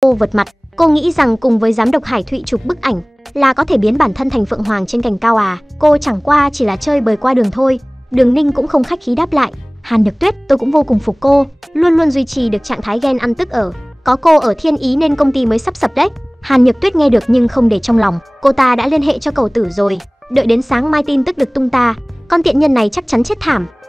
cô vượt mặt. Cô nghĩ rằng cùng với giám đốc Hải Thụy chụp bức ảnh là có thể biến bản thân thành phượng hoàng trên cành cao à. Cô chẳng qua chỉ là chơi bời qua đường thôi. Đường Ninh cũng không khách khí đáp lại. Hàn Nhược Tuyết, tôi cũng vô cùng phục cô, luôn luôn duy trì được trạng thái ghen ăn tức ở. Có cô ở Thiên Ý nên công ty mới sắp sập đấy. Hàn Nhược Tuyết nghe được nhưng không để trong lòng, cô ta đã liên hệ cho cầu tử rồi. Đợi đến sáng mai tin tức được tung ta, con tiện nhân này chắc chắn chết thảm.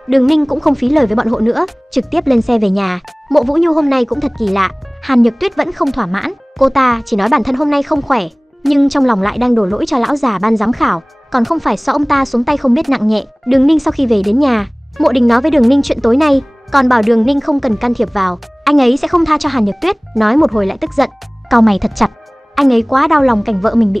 Đường Ninh cũng không phí lời với bọn hộ nữa, trực tiếp lên xe về nhà. Mộ Vũ Nhu hôm nay cũng thật kỳ lạ, Hàn Nhược Tuyết vẫn không thỏa mãn, cô ta chỉ nói bản thân hôm nay không khỏe, nhưng trong lòng lại đang đổ lỗi cho lão già ban giám khảo, còn không phải do ông ta xuống tay không biết nặng nhẹ. Đường Ninh sau khi về đến nhà, Mộ Đình nói với Đường Ninh chuyện tối nay, còn bảo Đường Ninh không cần can thiệp vào, anh ấy sẽ không tha cho Hàn Nhược Tuyết, nói một hồi lại tức giận, cau mày thật chặt. Anh ấy quá đau lòng cảnh vợ mình bị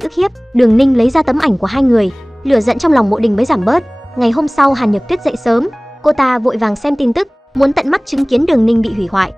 ức hiếp, Đường Ninh lấy ra tấm ảnh của hai người, lửa giận trong lòng Mộ Đình mới giảm bớt. Ngày hôm sau Hàn Nhược Tuyết dậy sớm, cô ta vội vàng xem tin tức, muốn tận mắt chứng kiến Đường Ninh bị hủy hoại.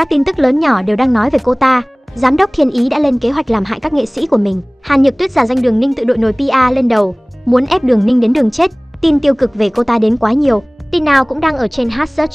Các tin tức lớn nhỏ đều đang nói về cô ta. Giám đốc Thiên Ý đã lên kế hoạch làm hại các nghệ sĩ của mình. Hàn Nhược Tuyết giả danh Đường Ninh tự đội nồi PR lên đầu, muốn ép Đường Ninh đến đường chết. Tin tiêu cực về cô ta đến quá nhiều, tin nào cũng đang ở trên hot search.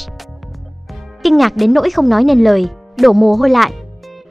Kinh ngạc đến nỗi không nói nên lời, đổ mồ hôi lại.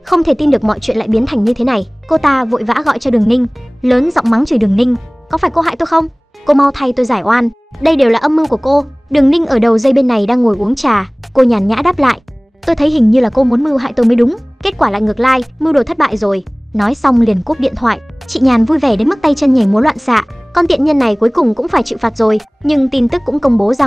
Không thể tin được mọi chuyện lại biến thành như thế này. Cô ta vội vã gọi cho Đường Ninh, lớn giọng mắng chửi Đường Ninh, "Có phải cô hại tôi không? Cô mau thay tôi giải oan, đây đều là âm mưu của cô." Đường Ninh ở đầu dây bên này đang ngồi uống trà, cô nhàn nhã đáp lại, Tôi thấy hình như là cô muốn mưu hại tôi mới đúng, kết quả lại ngược lai mưu đồ thất bại rồi. Nói xong liền cúp điện thoại. Chị Nhàn vui vẻ đến mức tay chân nhảy múa loạn xạ. Con tiện nhân này cuối cùng cũng phải chịu phạt rồi, nhưng tin tức cũng công bố ra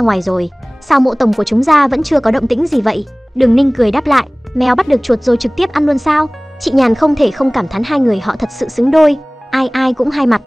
ngoài rồi. Sao mộ tổng của chúng ta vẫn chưa có động tĩnh gì vậy? Đường Ninh cười đáp lại, mèo bắt được chuột rồi trực tiếp ăn luôn sao? Chị Nhàn không thể không cảm thán hai người họ thật sự xứng đôi, ai ai cũng hai mặt.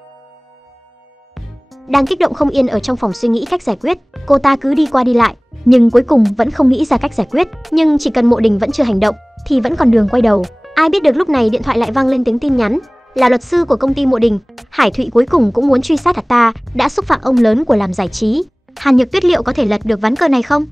Đang kích động không yên ở trong phòng suy nghĩ cách giải quyết, cô ta cứ đi qua đi lại, nhưng cuối cùng vẫn không nghĩ ra cách giải quyết. Nhưng chỉ cần Mộ Đình vẫn chưa hành động, thì vẫn còn đường quay đầu. Ai biết được lúc này điện thoại lại vang lên tiếng tin nhắn, là luật sư của công ty Mộ Đình. Hải Thụy cuối cùng cũng muốn truy sát hạt ta, đã xúc phạm ông lớn của làm giải trí. Hàn Nhược Tuyết liệu có thể lật được ván cờ này không?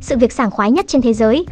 Sự việc sảng khoái nhất trên thế giới.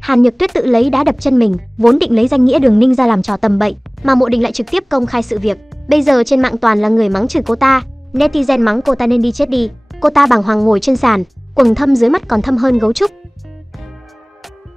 Hàn Nhược Tuyết tự lấy đá đập chân mình, vốn định lấy danh nghĩa Đường Ninh ra làm trò tầm bậy, mà Mộ Đình lại trực tiếp công khai sự việc. Bây giờ trên mạng toàn là người mắng chửi cô ta, Netizen mắng cô ta nên đi chết đi. Cô ta bàng hoàng ngồi trên sàn, quầng thâm dưới mắt còn thâm hơn gấu trúc.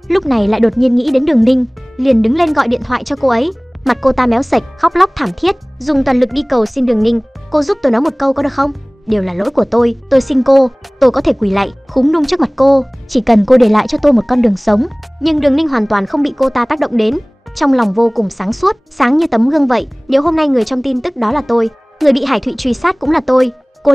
Lúc này lại đột nhiên nghĩ đến Đường Ninh, liền đứng lên gọi điện thoại cho cô ấy. Mặt cô ta méo sạch, khóc lóc thảm thiết, dùng toàn lực đi cầu xin Đường Ninh, "Cô giúp tôi nói một câu có được không? Đều là lỗi của tôi, tôi xin cô, tôi có thể quỳ lạy, khúm nung trước mặt cô, chỉ cần cô để lại cho tôi một con đường sống." Nhưng Đường Ninh hoàn toàn không bị cô ta tác động đến, trong lòng vô cùng sáng suốt, sáng như tấm gương vậy. Nếu hôm nay người trong tin tức đó là tôi, Người bị Hải Thụy truy sát cũng là tôi, cô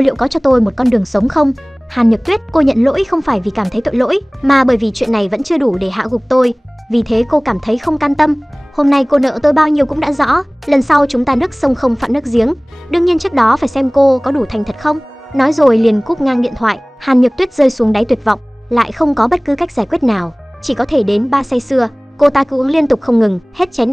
liệu có cho tôi một con đường sống không? Hàn Nhược Tuyết, cô nhận lỗi không phải vì cảm thấy tội lỗi, mà bởi vì chuyện này vẫn chưa đủ để hạ gục tôi. Vì thế cô cảm thấy không can tâm. Hôm nay cô nợ tôi bao nhiêu cũng đã rõ, lần sau chúng ta nước sông không phạm nước giếng. Đương nhiên trước đó phải xem cô có đủ thành thật không. Nói rồi liền cúp ngang điện thoại, Hàn Nhược Tuyết rơi xuống đáy tuyệt vọng, lại không có bất cứ cách giải quyết nào, chỉ có thể đến ba say xưa. Cô ta cứ uống liên tục không ngừng, hết chén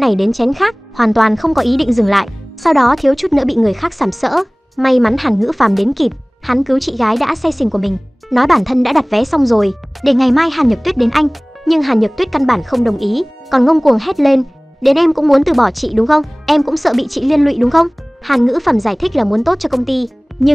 này đến chén khác, hoàn toàn không có ý định dừng lại. Sau đó thiếu chút nữa bị người khác sảm sỡ. May mắn Hàn Ngữ Phàm đến kịp, hắn cứu chị gái đã say xỉn của mình, nói bản thân đã đặt vé xong rồi, để ngày mai Hàn Nhược Tuyết đến anh. Nhưng Hàn Nhược Tuyết căn bản không đồng ý, còn ngông cuồng hét lên, "Đến em cũng muốn từ bỏ chị đúng không? Em cũng sợ bị chị liên lụy đúng không?" Hàn Ngữ Phàm giải thích là muốn tốt cho công ty,